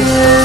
yeah.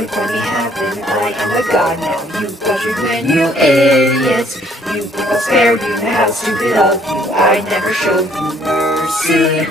It finally happened. I am the god now. You win, you idiots. You think I'll spare you? How stupid of you. I never showed you mercy.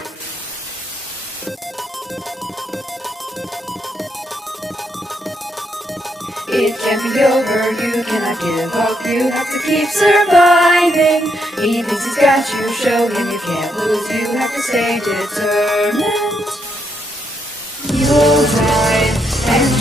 It can't be over, you cannot give up, you have to keep surviving. He thinks he's got you, show him you can't lose, you have to stay determined.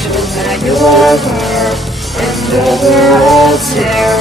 And you'll die your her, and the world tear.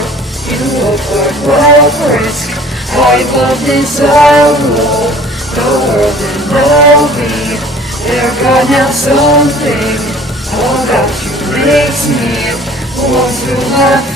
You look like world risk, I love this all The world and me, they're gonna have something about you makes me want to laugh.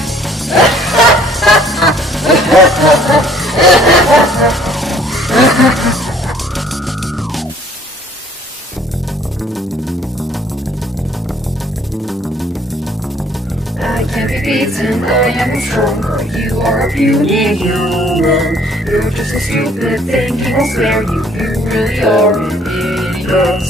I can't be beaten, I am stronger. You are a puny human. You're just a stupid thing, won't spare you. You really are an idiot.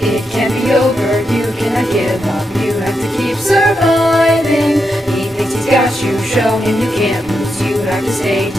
It can't be over, you cannot give up, you have to keep surviving. He thinks he's got you, show him you can't lose, you have to stay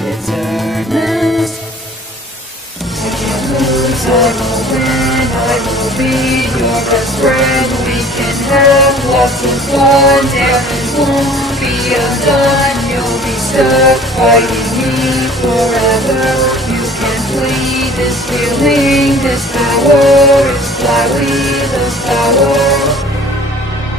be your best friend. We can have lots of fun, and won't be undone. You'll be stuck fighting me forever. You can flee this feeling, this power is fly with the power.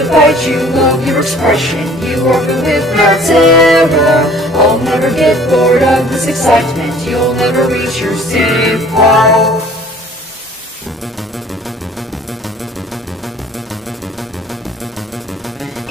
Love fight you, love your expression. You filled with no terror. I'll never get bored of this excitement. You'll never reach your safe wall.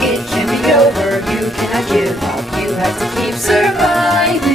It can be over, you cannot give up. You have to keep surviving.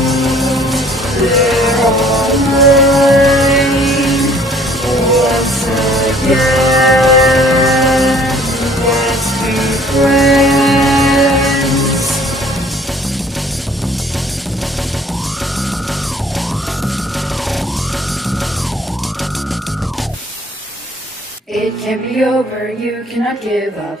It can't be over, you cannot give up.